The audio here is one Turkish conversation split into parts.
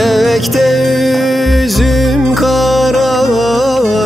Tevekte üzüm kara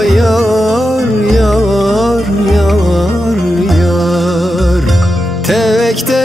yar yar yar yar. Tevekte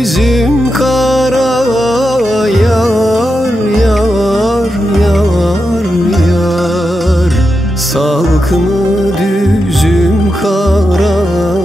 üzüm kara yar yar yar yar. Salkımı düzüm kara?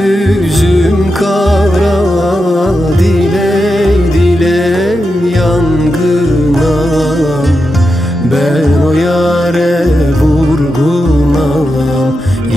Düzüm kara Dile dile yangınam Ben o yare vurgunam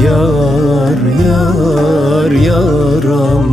Yar yar yaramam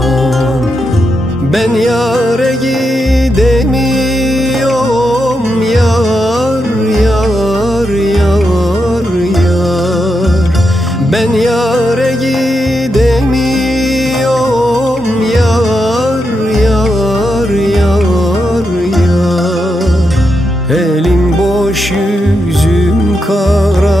kara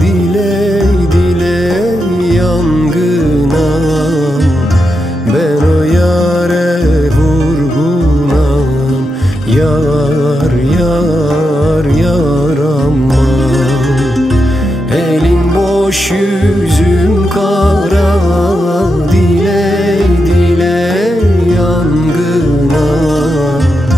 Dile dile yangınam Ben o yare vurgunam yar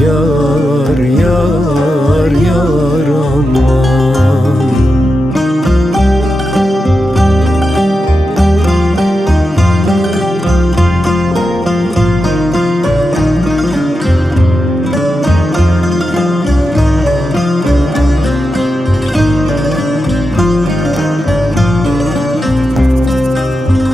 vurgunam Yar yar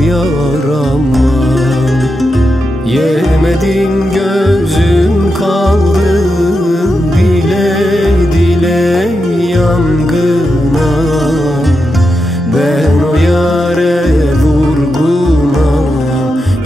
yaramam Yemedim gözüm kaldı Dile dile yangınam Ben o yare vurgunam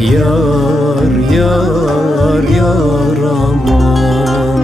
Yar yar yaramam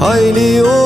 Hayli oldu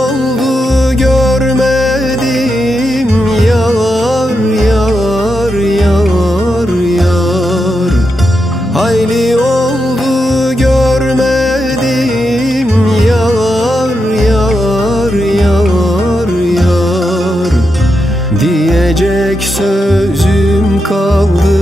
Diyecek sözüm kaldı.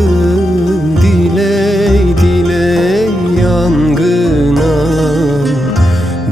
Dile dile yangınam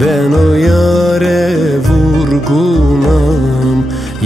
Ben o yare vurgunam.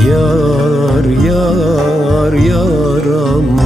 Yar yar yaramam.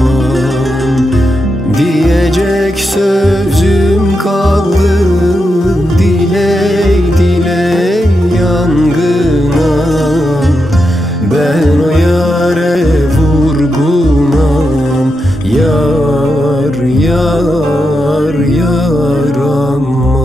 Diyecek sözüm kaldı yaranma